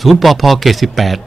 ศูนย์ปอพเกต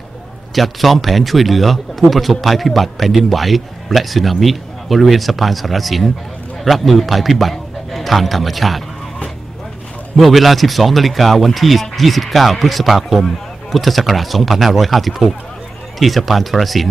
18 จัดซ้อมแผนช่วยเหลือ ผู้ประสบภัยพิบัติแผ่นดินไหว และสึนามิ บริเวณสะพานสารสิน รับมือภัยพิบัติทางธรรมชาติ เมื่อเวลา 12 นาฬิกาวันที่ 29 พฤษภาคม พุทธศักราช 2556 ที่สะพานสารสิน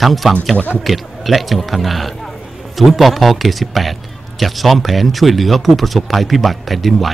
ทั้งฝั่งจังหวัดภูเก็ต และจังหวัดพังงา ศูนย์ปอพเกต18 จัดซ้อมแผนช่วยเหลือผู้ประสบภัยพิบัติแผ่นดินไหว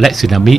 และสึนามิ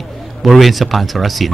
บริเวณสะพานสารสิน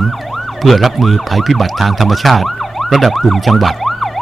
เพื่อรับมือภัยพิบัติทางธรรมชาติ ระดับกลุ่มจังหวัด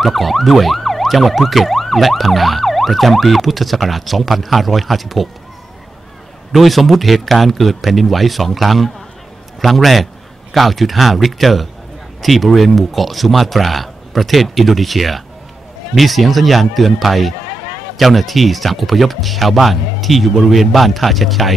ประกอบด้วย จังหวัดภูเก็ต และพังงาประจำปีพุทธศักราช 2556 โดยสมมุติเหตุการณ์เกิดแผ่นดินไหวสองครั้ง ครั้งแรก 9.5 ริกเตอร์ ที่บริเวณหมู่เกาะสุมาตรา ประเทศอินโดนีเซีย มีเสียงสัญญาณเตือนภัย เจ้าหน้าที่สั่งอพยพชาวบ้านที่อยู่บริเวณบ้านท่าชัดชัย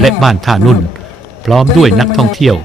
และบ้านท่านุ่น พร้อมด้วยนักท่องเที่ยว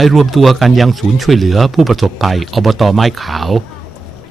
ไปรวมตัวกันยังศูนย์ช่วยเหลือผู้ประสบภัยอบตไม้ขาว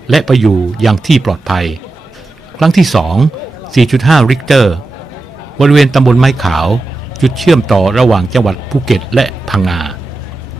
และไปอยู่ยังที่ปลอดภัย ครั้งที่ 2 4.5 ริกเตอร์ บริเวณตำบลไม้ขาว จุดเชื่อมต่อระหว่างจังหวัดภูเก็ตและพังงา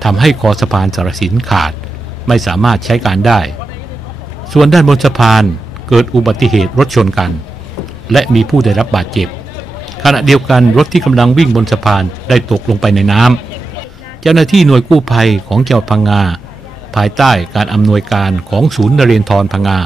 ทำให้คอสะพานสารสินขาดไม่สามารถใช้การได้ ส่วนด้านบนสะพานเกิดอุบัติเหตุรถชนกัน และมีผู้ได้รับบาดเจ็บ ขณะเดียวกันรถที่กำลังวิ่งบนสะพานได้ตกลงไปในน้ำ จ้าหน้าที่หน่วยกู้ภัยของจังหวัดพังงา ภายใต้การอำนวยการของศูนย์นเรนทรพังงา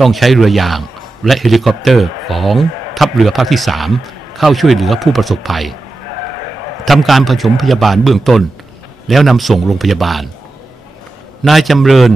ต้องใช้เรือยางและเฮลิคอปเตอร์ของทัพเรือภาคที่ 3 เข้าช่วยเหลือผู้ประสบภัยทำการผสมพยาบาลเบื้องต้น แล้วนำส่งโรงพยาบาล นายจำเริญ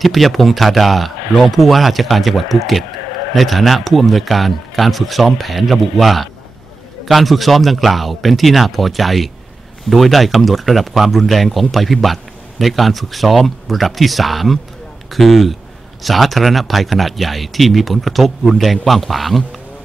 ทิพยพงษ์ธาดารองผู้ว่าราชการจังหวัดภูเก็ต ในฐานะผู้อำนวยการการฝึกซ้อมแผนระบุว่า การฝึกซ้อมดังกล่าวเป็นที่น่าพอใจ โดยได้กำหนดระดับความรุนแรงของภัยพิบัติ ในการฝึกซ้อมระดับที่ 3 คือ สาธารณภัยขนาดใหญ่ที่มีผลกระทบรุนแรงกว้างขวาง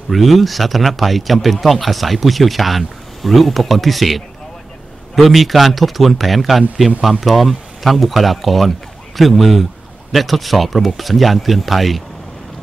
หรือสาธารณภัยจำเป็นต้องอาศัยผู้เชี่ยวชาญ หรืออุปกรณ์พิเศษ โดยมีการทบทวนแผนการเตรียมความพร้อม ทั้งบุคลากร เครื่องมือ และทดสอบระบบสัญญาณเตือนภัย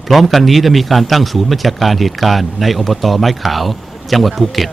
พร้อมกันนี้ได้มีการตั้งศูนย์บัญชาการเหตุการณ์ในอบตไม้ขาว จังหวัดภูเก็ต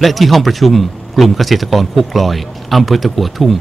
และที่ห้องประชุม กลุ่มเกษตรกรโคกลอยอำเภอตะกัวทุ่ง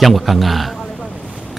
จังหวัดพังงา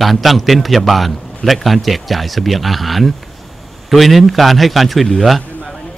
การตั้งเต็นท์พยาบาล และการแจกจ่ายเสบียงอาหาร โดยเน้นการให้การช่วยเหลือ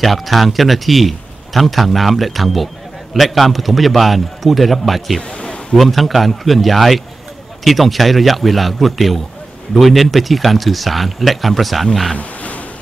จากทางเจ้าหน้าที่ทั้งทางน้ำและทางบก และการปฐมพยาบาลผู้ได้รับบาดเจ็บ รวมทั้งการเคลื่อนย้าย ที่ต้องใช้ระยะเวลารวดเร็ว โดยเน้นไปที่การสื่อสารและการประสานงาน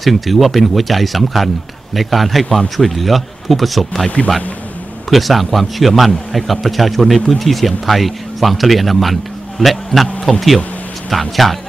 ซึ่งถือว่าเป็นหัวใจสำคัญในการให้ความช่วยเหลือผู้ประสบภัยพิบัติ พื่อสร้างความเชื่อมั่นให้กับประชาชนในพื้นที่เสี่ยงภัยฝั่งทะเลอันดามัน และนักท่องเที่ยวต่างชาติ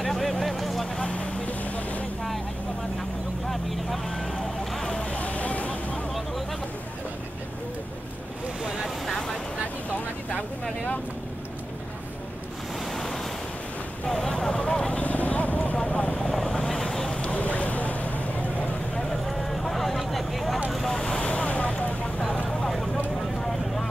วั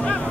Yeah.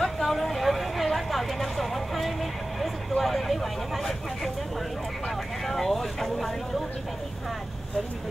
วัดเก่าเลยเดี๋ยวกู้ภัยวัดเก่าจะนำส่งคนไข้ไม่รู้สึกตัวเดินไม่ไหวนะคะจะพาคนเดินถอยแขนเก่าแล้วก็ขาลูกมีแผลที่ขาด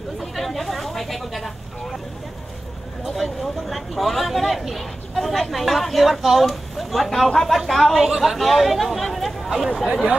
รู้สึกตัวนะคะใครใครคนกันนะต้องรัดที่ก็ได้ผิดต้องรัดไหมวัดนี่วัดเก่าวัดเก่าครับวัดเก่าวัดเก่าเดี๋ยว